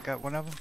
I got one of them.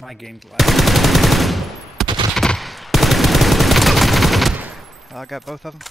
My game's life. I got both of them.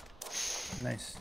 Nice.